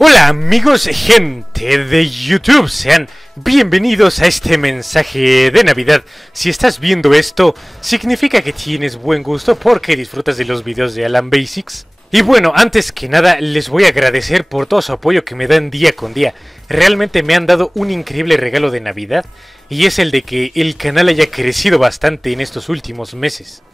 Hola amigos gente de YouTube, sean bienvenidos a este mensaje de Navidad. Si estás viendo esto, significa que tienes buen gusto porque disfrutas de los videos de Alan Basics. Y bueno, antes que nada, les voy a agradecer por todo su apoyo que me dan día con día. Realmente me han dado un increíble regalo de Navidad y es el de que el canal haya crecido bastante en estos últimos meses.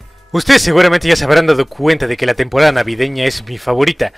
Ustedes seguramente ya se habrán dado cuenta de que la temporada navideña es mi favorita,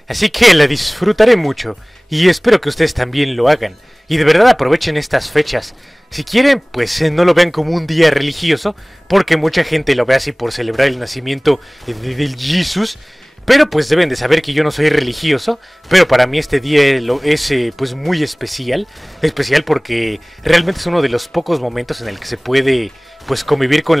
así que la disfrutaré mucho y espero que ustedes también lo hagan. Y de verdad aprovechen estas fechas. Si quieren, pues eh, no lo vean como un día religioso, porque mucha gente lo ve así por celebrar el nacimiento de- del Jesús. Pero pues deben de saber que yo no soy religioso, pero para mí este día es eh, pues muy especial, especial porque realmente es uno de los pocos momentos en el que se puede pues convivir con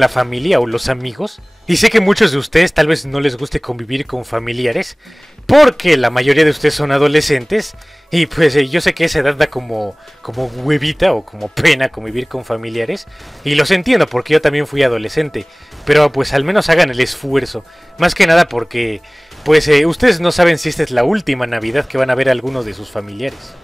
la familia o los amigos. Y sé que muchos de ustedes tal vez no les guste convivir con familiares, porque la mayoría de ustedes son adolescentes y pues eh, yo sé que esa edad da como como huevita o como pena convivir con familiares y los entiendo porque yo también fui adolescente, pero pues al menos hagan el esfuerzo, más que nada porque pues eh, ustedes no saben si esta es la última Navidad que van a ver a algunos de sus familiares.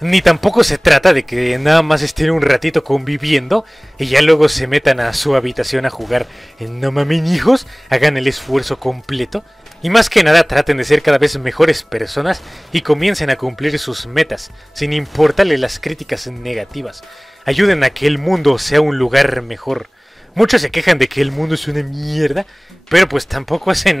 Ni tampoco se trata de que nada más estén un ratito conviviendo y ya luego se metan a su habitación a jugar en No mamen hijos, hagan el esfuerzo completo y más que nada traten de ser cada vez mejores personas y comiencen a cumplir sus metas, sin importarle las críticas negativas. Ayuden a que el mundo sea un lugar mejor. Muchos se quejan de que el mundo es una mierda, pero pues tampoco hacen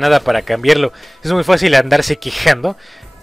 nada para cambiarlo. Es muy fácil andarse quejando,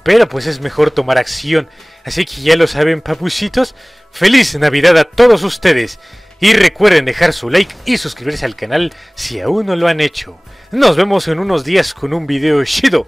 pero pues es mejor tomar acción. Así que ya lo saben, papucitos. Feliz Navidad a todos ustedes. Y recuerden dejar su like y suscribirse al canal si aún no lo han hecho. Nos vemos en unos días con un video chido.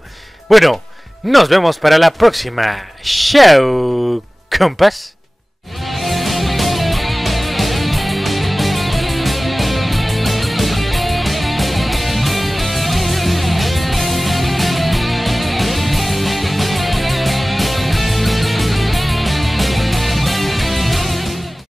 Bueno, nos vemos para la próxima. Chao, compas.